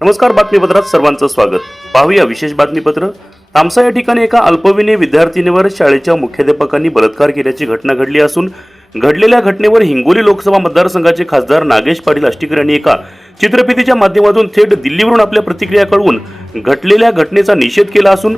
नमस्कार बातमीपत्रात सर्वांचं स्वागत. पाहूया विशेष बातमीपत्र. तामसा या ठिकाणी एका अल्पवयीन विद्यार्थिनीवर शाळेच्या मुख्याध्यापकांनी बलात्कार केल्याची घटना घडली असून घडलेल्या घटनेवर हिंगोली लोकसभा मतदारसंघाचे खासदार नागेश पाटील आष्टीकर यांनी एका चित्रफितीच्या माध्यमातून थेट दिल्लीवरून आपल्या प्रतिक्रिया कळवून घडलेल्या घटनेचा निषेध केला असून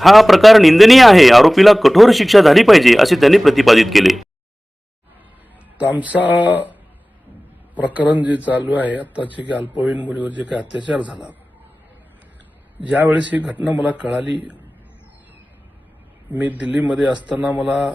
हा प्रकार निंदनीय आहे आरोपीला कठोर शिक्षा झाली पाहिजे असे त्यांनी प्रतिपादित केले. तामसा प्रकरण जे चालू आहे आत्ताचे की अल्पवयीन मुलीवर जे काही अत्याचार झाला ज्यावेळेस ही घटना मला कळाली मी दिल्लीमध्ये असताना मला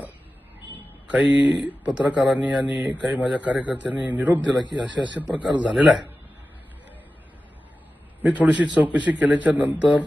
काही पत्रकारांनी आणि काही माझ्या कार्यकर्त्यांनी निरोप दिला की असे असे प्रकार झालेला आहे मी थोडीशी चौकशी केल्याच्यानंतर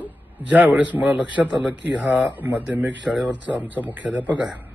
ज्यावेळेस मला लक्षात आलं की हा माध्यमिक शाळेवरचा आमचा मुख्याध्यापक आहे.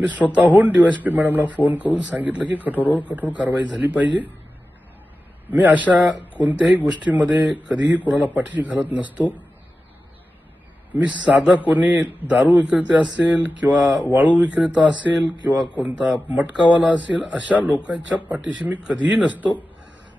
मी स्वतःहून डीवायसपी मॅडमला फोन करून सांगितलं की कठोरवर कठोर कारवाई झाली पाहिजे. मी अशा कोणत्याही गोष्टीमध्ये कधीही कोणाला पाठीशी घालत नसतो. मी साधा कोणी दारू विक्रेते असेल किंवा वाळू विक्रेता असेल किंवा कोणता मटकावाला असेल अशा लोकांच्या पाठीशी मी कधीही नसतो.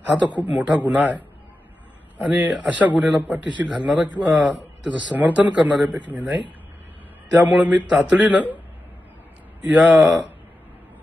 हा तर खूप मोठा गुन्हा आहे. आणि अशा गुन्ह्याला पाठीशी घालणारा किंवा त्याचं समर्थन करणाऱ्यापैकी मी नाही. त्यामुळे मी तातडीनं या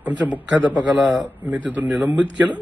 आमच्या मुख्याध्यापकाला मी तिथून निलंबित केलं.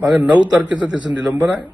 मागे नऊ तारखेचं त्याचं निलंबन आहे.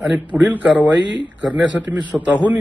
आणि पुढील कारवाई करण्यासाठी मी स्वतःहून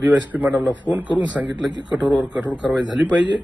डीवायसपी मॅडमला फोन करून सांगितलं की कठोरवर कठोर कारवाई झाली पाहिजे.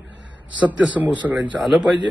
सत्य समोर सगळ्यांच्या आलं पाहिजे.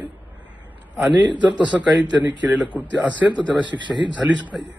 आणि जर तसं काही त्यांनी केलेलं कृत्य असेल तर त्याला शिक्षाही झालीच पाहिजे.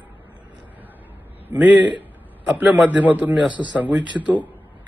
मी आपल्या माध्यमातून मी असं सांगू इच्छितो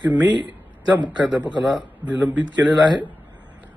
की मी त्या मुख्याध्यापकाला निलंबित केलेलं आहे.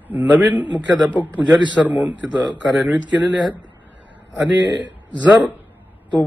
नवीन मुख्याध्यापक पुजारी सर म्हणून तिथं कार्यान्वित केलेले आहेत. आणि जर तो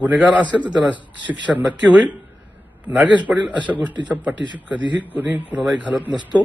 गुन्हेगार असेल तर त्याला शिक्षा नक्की होईल. नागेश पाटील अशा गोष्टीच्या पाठीशी कधीही कोणी कुणालाही घालत नसतो.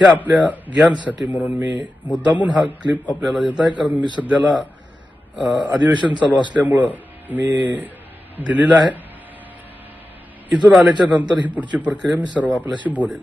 हे आपल्या ज्ञानसाठी म्हणून मी मुद्दामून हा क्लिप आपल्याला देत आहे. कारण मी सध्याला अधिवेशन चालू असल्यामुळं मी दिलेलं आहे. इथून आल्याच्यानंतर ही पुढची प्रक्रिया मी सर्व आपल्याशी बोलेल.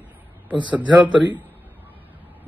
पण सध्याला तरी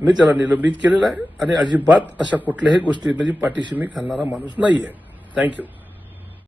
मी त्याला निलंबित केलेलं आहे आणि अजिबात अशा कुठल्याही गोष्टी म्हणजे पाठीशी मी घालणारा माणूस नाही आहे थँक्यू